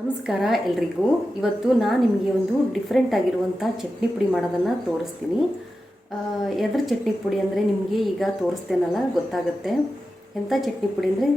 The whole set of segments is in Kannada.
ನಮಸ್ಕಾರ ಎಲ್ರಿಗೂ. ಇವತ್ತು ನಾನು ನಿಮಗೆ ಒಂದು ಡಿಫ್ರೆಂಟ್ ಆಗಿರುವಂಥ ಚಟ್ನಿ ಪುಡಿ ಮಾಡೋದನ್ನು ತೋರಿಸ್ತೀನಿ. ಎದ್ರ ಚಟ್ನಿ ಪುಡಿ ಅಂದರೆ ನಿಮಗೆ ಈಗ ತೋರಿಸ್ತೇನಲ್ಲ, ಗೊತ್ತಾಗುತ್ತೆ. ಎಂಥ ಚಟ್ನಿ ಪುಡಿ ಅಂದರೆ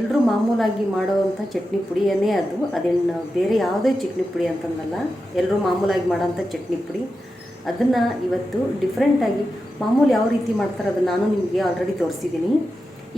ಎಲ್ಲರೂ ಮಾಮೂಲಾಗಿ ಮಾಡೋವಂಥ ಚಟ್ನಿ ಪುಡಿಯೇ ಅದು. ಅದೇನು, ಬೇರೆ ಯಾವುದೇ ಚಟ್ನಿ ಪುಡಿ ಅಂತಂದಲ್ಲ ಎಲ್ಲರೂ ಮಾಮೂಲಾಗಿ ಮಾಡೋವಂಥ ಚಟ್ನಿ ಪುಡಿ. ಅದನ್ನು ಇವತ್ತು ಡಿಫ್ರೆಂಟಾಗಿ ಮಾಮೂಲು ಯಾವ ರೀತಿ ಮಾಡ್ತಾರೆ ಅದನ್ನು ನಾನು ನಿಮಗೆ ಆಲ್ರೆಡಿ ತೋರಿಸಿದ್ದೀನಿ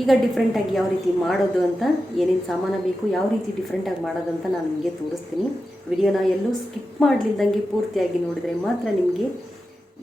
ಈಗ ಡಿಫ್ರೆಂಟಾಗಿ ಯಾವ ರೀತಿ ಮಾಡೋದು ಅಂತ, ಏನೇನು ಸಾಮಾನು ಬೇಕು, ಯಾವ ರೀತಿ ಡಿಫ್ರೆಂಟಾಗಿ ಅಂತ ನಾನು ನಿಮಗೆ ತೋರಿಸ್ತೀನಿ. ವಿಡಿಯೋನ ಎಲ್ಲೂ ಸ್ಕಿಪ್ ಮಾಡಲಿದ್ದಂಗೆ ಪೂರ್ತಿಯಾಗಿ ನೋಡಿದರೆ ಮಾತ್ರ ನಿಮಗೆ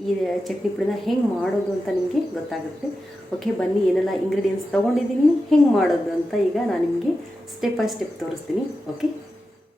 ಈ ಚಟ್ನಿ ಪುಡಿನ ಹೆಂಗೆ ಮಾಡೋದು ಅಂತ ನಿಮಗೆ ಗೊತ್ತಾಗುತ್ತೆ. ಓಕೆ ಬನ್ನಿ, ಏನೆಲ್ಲ ಇಂಗ್ರೀಡಿಯೆಂಟ್ಸ್ ತೊಗೊಂಡಿದ್ದೀನಿ, ಹೆಂಗೆ ಮಾಡೋದು ಅಂತ ಈಗ ನಾನು ನಿಮಗೆ ಸ್ಟೆಪ್ ಬೈ ಸ್ಟೆಪ್ ತೋರಿಸ್ತೀನಿ. ಓಕೆ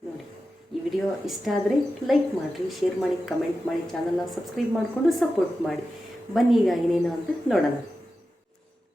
ನೋಡಿ, ಈ ವಿಡಿಯೋ ಇಷ್ಟ ಆದರೆ ಲೈಕ್ ಮಾಡಿರಿ ಶೇರ್ ಮಾಡಿ ಕಮೆಂಟ್ ಮಾಡಿ ಚಾನಲ್ನ ಸಬ್ಸ್ಕ್ರೈಬ್ ಮಾಡಿಕೊಂಡು ಸಪೋರ್ಟ್ ಮಾಡಿ. ಬನ್ನಿ ಈಗ ಏನೇನು ಅಂತ ನೋಡೋಣ.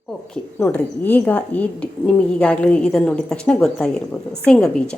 ಓಕೆ, ನೋಡ್ರಿ, ಈಗ ಈ ನಿಮಗೆ ಈಗಾಗಲೇ ಇದನ್ನು ನೋಡಿದ ತಕ್ಷಣ ಗೊತ್ತಾಗಿರ್ಬೋದು. ಶೇಂಗಾ ಬೀಜ.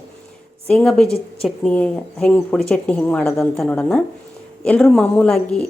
ಶೇಂಗಾ ಬೀಜ ಚಟ್ನಿ ಹೆಂಗೆ, ಪುಡಿ ಚಟ್ನಿ ಹೆಂಗೆ ಮಾಡೋದಂತ ನೋಡೋಣ. ಎಲ್ಲರೂ ಮಾಮೂಲಾಗಿ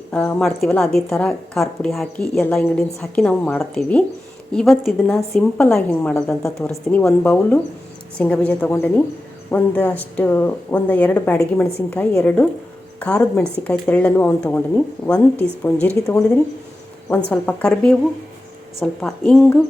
ಮಾಡ್ತೀವಲ್ಲ, ಅದೇ ಥರ ಖಾರ ಪುಡಿ ಹಾಕಿ ಎಲ್ಲ ಇಂಗ್ರೀಡಿಯೆಂಟ್ಸ್ ಹಾಕಿ ನಾವು ಮಾಡ್ತೀವಿ. ಇವತ್ತು ಇದನ್ನು ಸಿಂಪಲ್ಲಾಗಿ ಹೆಂಗೆ ಮಾಡೋದಂತ ತೋರಿಸ್ತೀನಿ. ಒಂದು ಬೌಲು ಶೇಂಗಾ ಬೀಜ ತೊಗೊಂಡಿನಿ. ಒಂದು ಅಷ್ಟು ಒಂದು ಎರಡು ಬ್ಯಾಡಗಿ ಮೆಣಸಿನ್ಕಾಯಿ, ಎರಡು ಖಾರದ ಮೆಣಸಿನ್ಕಾಯಿ ತೆಳ್ಳನ್ನು ಅವ್ನು ತೊಗೊಂಡಿನಿ. ಒಂದು ಟೀ ಸ್ಪೂನ್ ಜೀರಿಗೆ ತೊಗೊಂಡಿದ್ದೀನಿ ಒಂದು ಸ್ವಲ್ಪ ಕರಿಬೇವು ಸ್ವಲ್ಪ ಇಂಗು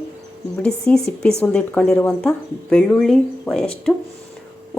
ಬಿಡಿಸಿ ಸಿಪ್ಪೆ ಸುಲ್ದು ಇಟ್ಕೊಂಡಿರುವಂಥ ಬೆಳ್ಳುಳ್ಳಿ ಎಷ್ಟು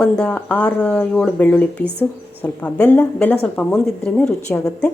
ಒಂದು ಆರು ಏಳು ಬೆಳ್ಳುಳ್ಳಿ ಪೀಸು ಸ್ವಲ್ಪ ಬೆಲ್ಲ ಬೆಲ್ಲ ಸ್ವಲ್ಪ ಮುಂದಿದ್ರೇ ರುಚಿಯಾಗುತ್ತೆ.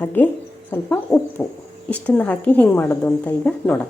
ಹಾಗೆ ಸ್ವಲ್ಪ ಉಪ್ಪು, ಇಷ್ಟನ್ನು ಹಾಕಿ ಹಿಂಗೆ ಮಾಡೋದು ಅಂತ ಈಗ ನೋಡೋಣ.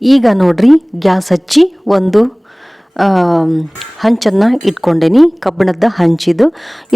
ಈಗ ನೋಡ್ರಿ ಗ್ಯಾಸ್ ಹಚ್ಚಿ ಒಂದು ಹಂಚನ್ನು ಇಟ್ಕೊಂಡೇನಿ ಕಬ್ಬಿಣದ ಹಂಚಿದು.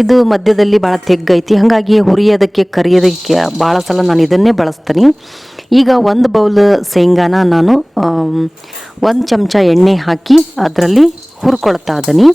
ಇದು ಮಧ್ಯದಲ್ಲಿ ಭಾಳ ತೆಗ್ಗೈತಿ ಹಾಗಾಗಿ ಹುರಿಯೋದಕ್ಕೆ, ಕರಿಯೋದಕ್ಕೆ ಭಾಳ ಸಲ ನಾನು ಇದನ್ನೇ ಬಳಸ್ತೀನಿ. ಈಗ ಒಂದು ಬೌಲ್ ಶೇಂಗಾನ ನಾನು ಒಂದು ಚಮಚ ಎಣ್ಣೆ ಹಾಕಿ ಅದರಲ್ಲಿ ಹುರ್ಕೊಳ್ತಾ ಇದ್ದೀನಿ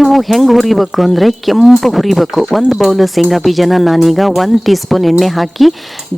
ಇವು ಹೆಂಗೆ ಹುರಿಬೇಕು ಅಂದರೆ ಕೆಂಪು ಹುರಿಬೇಕು. ಒಂದು ಬೌಲ್ ಶೇಂಗಾ ಬೀಜನ ನಾನೀಗ ಒಂದು ಟೀ ಸ್ಪೂನ್ ಎಣ್ಣೆ ಹಾಕಿ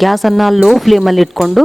ಗ್ಯಾಸನ್ನು ಲೋ ಫ್ಲೇಮಲ್ಲಿ ಇಟ್ಕೊಂಡು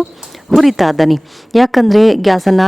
ಹುರಿತಾ ದನಿ ಯಾಕಂದರೆ ಗ್ಯಾಸನ್ನು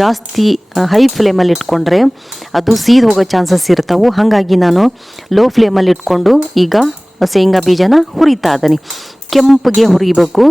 ಜಾಸ್ತಿ ಹೈ ಫ್ಲೇಮಲ್ಲಿ ಇಟ್ಕೊಂಡ್ರೆ ಅದು ಸೀದ್ ಹೋಗೋ ಚಾನ್ಸಸ್ ಇರ್ತಾವೆ. ಹಾಗಾಗಿ ನಾನು ಲೋ ಫ್ಲೇಮಲ್ಲಿ ಇಟ್ಕೊಂಡು ಈಗ ಶೇಂಗಾ ಬೀಜನ ಹುರಿತಾ ಇದ್ದಾನೆ ಕೆಂಪಿಗೆ ಹುರಿಬೇಕು.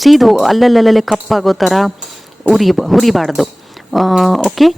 ಸೀದು ಅಲ್ಲಲ್ಲಲ್ಲೇ ಕಪ್ಪಾಗೋ ಥರ ಉರಿ ಹುರಿಬಾರ್ದು. ಓಕೆ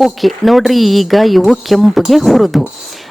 ಓಕೆ ನೋಡ್ರಿ ಈಗ ಇವು ಕೆಂಪಿಗೆ ಹುರಿದು.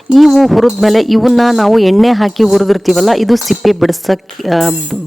ಇವು ಹುರಿದ್ಮೇಲೆ ಇವನ್ನ ನಾವು ಎಣ್ಣೆ ಹಾಕಿ ಹುರಿದಿರ್ತೀವಲ್ಲ, ಇದು ಸಿಪ್ಪೆ ಬಿಡಿಸಕ್ಕೆ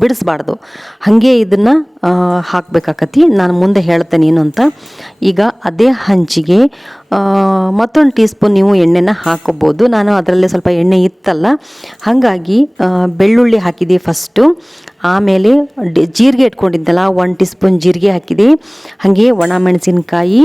ಬಿಡಿಸ್ಬಾರ್ದು. ಹಾಗೆ ಇದನ್ನು ಹಾಕಬೇಕಾಕತಿ. ನಾನು ಮುಂದೆ ಹೇಳ್ತೇನೆ ಏನು ಅಂತ. ಈಗ ಅದೇ ಹಂಚಿಗೆ ಮತ್ತೊಂದು ಟೀ ಸ್ಪೂನ್ ನೀವು ಎಣ್ಣೆನ ಹಾಕೋಬೋದು ನಾನು ಅದರಲ್ಲಿ ಸ್ವಲ್ಪ ಎಣ್ಣೆ ಇತ್ತಲ್ಲ, ಹಾಗಾಗಿ ಬೆಳ್ಳುಳ್ಳಿ ಹಾಕಿದೆ ಫಸ್ಟು. ಆಮೇಲೆ ಜೀರಿಗೆ ಇಟ್ಕೊಂಡಿದ್ದಲ್ಲ ಒನ್ ಟೀ ಸ್ಪೂನ್ ಜೀರಿಗೆ ಹಾಕಿದೆ. ಹಾಗೆ ಒಣ ಮೆಣಸಿನ್ಕಾಯಿ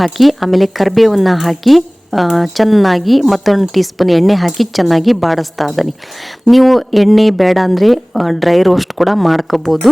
ಹಾಕಿ, ಆಮೇಲೆ ಕರಿಬೇವನ್ನ ಹಾಕಿ ಚೆನ್ನಾಗಿ ಮತ್ತೊಂದು ಟೀ ಸ್ಪೂನ್ ಎಣ್ಣೆ ಹಾಕಿ ಚೆನ್ನಾಗಿ ಬಾಡಿಸ್ತಾ ಇದ್ದೀನಿ. ನೀವು ಎಣ್ಣೆ ಬೇಡ ಅಂದರೆ ಡ್ರೈ ರೋಸ್ಟ್ ಕೂಡ ಮಾಡ್ಕೋಬೋದು.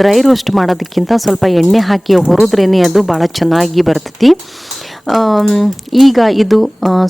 ಡ್ರೈ ರೋಸ್ಟ್ ಮಾಡೋದಕ್ಕಿಂತ ಸ್ವಲ್ಪ ಎಣ್ಣೆ ಹಾಕಿ ಹುರಿದ್ರೇ ಅದು ಭಾಳ ಚೆನ್ನಾಗಿ ಬರ್ತೈತಿ. ಈಗ ಇದು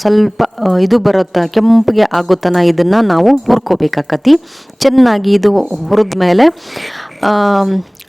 ಸ್ವಲ್ಪ ಇದು ಬರುತ್ತಾ, ಕೆಂಪಿಗೆ ಆಗೋ ಇದನ್ನು ನಾವು ಹುರ್ಕೋಬೇಕಾಕತಿ. ಚೆನ್ನಾಗಿ ಇದು ಹುರಿದ ಮೇಲೆ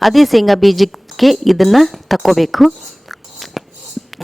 ಅದೇ ಶೇಂಗಾ ಬೀಜಕ್ಕೆ ಇದನ್ನು ತಕ್ಕೋಬೇಕು.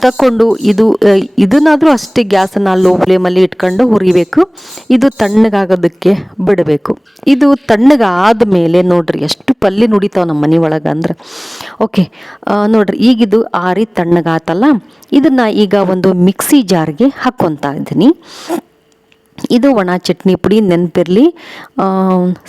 ತಕ್ಕೊಂಡು ಇದು ಇದನ್ನಾದರೂ ಅಷ್ಟೇ ಗ್ಯಾಸನ್ನು ಲೋ ಫ್ಲೇಮಲ್ಲಿ ಇಟ್ಕೊಂಡು ಹುರಿಬೇಕು. ಇದು ತಣ್ಣಗಾಗೋದಕ್ಕೆ ಬಿಡಬೇಕು. ಇದು ತಣ್ಣಗಾದ ಮೇಲೆ ನೋಡ್ರಿ ಎಷ್ಟು ಪಲ್ಯ ನುಡಿತಾವೆ ನಮ್ಮ ಮನೆ ಒಳಗೆ ಅಂದ್ರೆ. ಓಕೆ ನೋಡ್ರಿ ಈಗಿದು ಆರಿ ತಣ್ಣಗಾತಲ್ಲ. ಇದನ್ನು ಈಗ ಒಂದು ಮಿಕ್ಸಿ ಜಾರ್ಗೆ ಹಾಕ್ಕೊತಾ ಇದ್ದೀನಿ. ಇದು ಒಣ ಚಟ್ನಿ ಪುಡಿ ನೆನಪಿರಲಿ.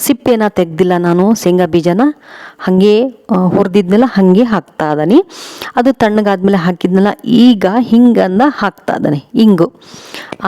ಸಿಪ್ಪೆನ ತೆಗ್ದಿಲ್ಲ ನಾನು ಶೇಂಗಾ ಬೀಜನ. ಹಾಗೆ ಹುರಿದಿದ್ನೆಲ್ಲ, ಹಾಗೆ ಹಾಕ್ತಾ ಇದ್ದಾನೆ ಅದು ತಣ್ಣಗಾದ್ಮೇಲೆ ಹಾಕಿದ್ನಲ್ಲ, ಈಗ ಹಿಂಗಂದ ಹಾಕ್ತಾ ಇದ್ದಾನೆ ಹಿಂಗು.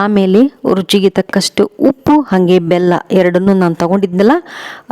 ಆಮೇಲೆ ರುಚಿಗೆ ತಕ್ಕಷ್ಟು ಉಪ್ಪು, ಹಾಗೆ ಬೆಲ್ಲ ಎರಡನ್ನು ನಾನು ತಗೊಂಡಿದ್ನಲ್ಲ,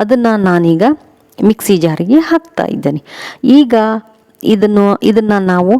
ಅದನ್ನು ನಾನೀಗ ಮಿಕ್ಸಿ ಜಾರಿಗೆ ಹಾಕ್ತಾ ಇದ್ದೇನೆ. ಈಗ ಇದನ್ನು ಇದನ್ನು ನಾವು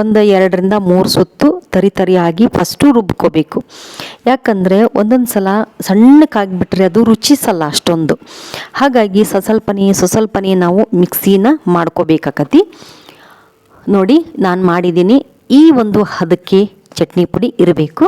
ಒಂದು, ಎರಡರಿಂದ ಮೂರು ಸುತ್ತು ತರಿ ತರಿಯಾಗಿ ಫಸ್ಟು ರುಬ್ಕೋಬೇಕು. ಯಾಕಂದರೆ ಒಂದೊಂದು ಸಲ ಸಣ್ಣಕ್ಕಾಗಿಬಿಟ್ರೆ ಅದು ರುಚಿಸಲ್ಲ ಅಷ್ಟೊಂದು. ಹಾಗಾಗಿ ಸ್ವಸ್ವಲ್ಪನೇ ಸ್ವಸ್ವಲ್ಪನೇ ನಾವು ಮಿಕ್ಸಿನ ಮಾಡ್ಕೋಬೇಕಾಕತಿ. ನೋಡಿ, ನಾನು ಮಾಡಿದ್ದೀನಿ. ಈ ಒಂದು ಹದಕ್ಕೆ ಚಟ್ನಿ ಪುಡಿ ಇರಬೇಕು.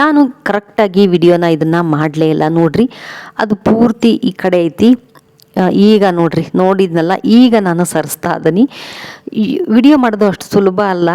ನಾನು ಕರೆಕ್ಟಾಗಿ ವಿಡಿಯೋನ ಇದನ್ನು ಮಾಡಲೇ ಇಲ್ಲ. ನೋಡ್ರಿ, ಅದು ಪೂರ್ತಿ ಈ ಕಡೆ ಐತಿ. ಈಗ ನೋಡ್ರಿ, ನೋಡಿದ್ನಲ್ಲ, ಈಗ ನಾನು ಸರಿಸ್ತಾ ಇದ್ದೀನಿ. ವಿಡಿಯೋ ಮಾಡೋದು ಅಷ್ಟು ಸುಲಭ ಅಲ್ಲ.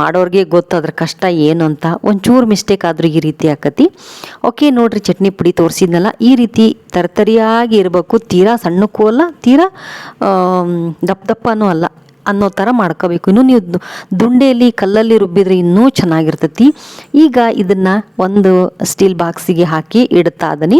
ಮಾಡೋರಿಗೆ ಗೊತ್ತು ಅದ್ರ ಕಷ್ಟ ಏನು ಅಂತ. ಒಂಚೂರು ಮಿಸ್ಟೇಕ್ ಆದರೂ ಈ ರೀತಿ ಆಕತಿ. ಓಕೆ ನೋಡ್ರಿ, ಚಟ್ನಿ ಪುಡಿ ತೋರಿಸಿದ್ನಲ್ಲ, ಈ ರೀತಿ ತರತರಿಯಾಗಿ ಇರಬೇಕು. ತೀರಾ ಸಣ್ಣಕ್ಕೂ ಅಲ್ಲ, ತೀರಾ ದಪ್ಪ ದಪ್ಪನೂ ಅಲ್ಲ. ಅನ್ನೋ ಥರ ಮಾಡ್ಕೋಬೇಕು. ಇನ್ನು ನೀವು ದುಂಡೆಯಲ್ಲಿ ಕಲ್ಲಲ್ಲಿ ರುಬ್ಬಿದ್ರೆ ಇನ್ನೂ ಚೆನ್ನಾಗಿರ್ತೈತಿ. ಈಗ ಇದನ್ನು ಒಂದು ಸ್ಟೀಲ್ ಬಾಕ್ಸಿಗೆ ಹಾಕಿ ಇಡ್ತಾ ಅದನಿ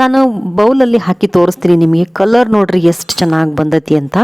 ನಾನು ಬೌಲಲ್ಲಿ ಹಾಕಿ ತೋರಿಸ್ತೀನಿ ನಿಮಗೆ. ಕಲರ್ ನೋಡ್ರಿ ಎಷ್ಟು ಚೆನ್ನಾಗಿ ಬಂದೈತಿ ಅಂತ.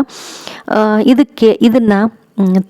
ಇದಕ್ಕೆ, ಇದನ್ನು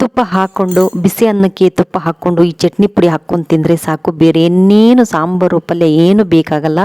ತುಪ್ಪ ಹಾಕ್ಕೊಂಡು ಬಿಸಿ ಅನ್ನಕ್ಕೆ ತುಪ್ಪ ಹಾಕ್ಕೊಂಡು ಈ ಚಟ್ನಿ ಪುಡಿ ಹಾಕ್ಕೊಂಡು ತಿಂದರೆ ಸಾಕು. ಬೇರೆ ಇನ್ನೇನು ಸಾಂಬಾರು, ಪಲ್ಯ ಏನು ಬೇಕಾಗಲ್ಲ.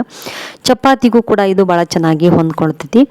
ಚಪಾತಿಗೂ ಕೂಡ ಇದು ಭಾಳ ಚೆನ್ನಾಗಿ ಹೊಂದ್ಕೊಳ್ತೈತಿ.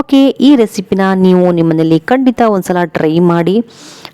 ಓಕೆ ಈ ರೆಸಿಪಿನ ನೀವು ನಿಮ್ಮನೇಲಿ ಖಂಡಿತ ಒಂದ್ಸಲ ಟ್ರೈ ಮಾಡಿ,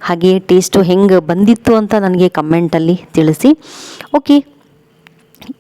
ಹಾಗೆ ಟೇಸ್ಟು ಹೆಂಗೆ ಬಂದಿತ್ತು ಅಂತ ನನಗೆ ಕಮೆಂಟಲ್ಲಿ ತಿಳಿಸಿ. ಓಕೆ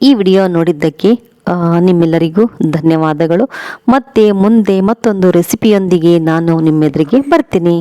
ಈ ವಿಡಿಯೋ ನೋಡಿದ್ದಕ್ಕೆ ನಿಮ್ಮೆಲ್ಲರಿಗೂ ಧನ್ಯವಾದಗಳು. ಮತ್ತೆ ಮುಂದೆ ಮತ್ತೊಂದು ರೆಸಿಪಿಯೊಂದಿಗೆ ನಾನು ನಿಮ್ಮೆದುರಿಗೆ ಬರ್ತೀನಿ.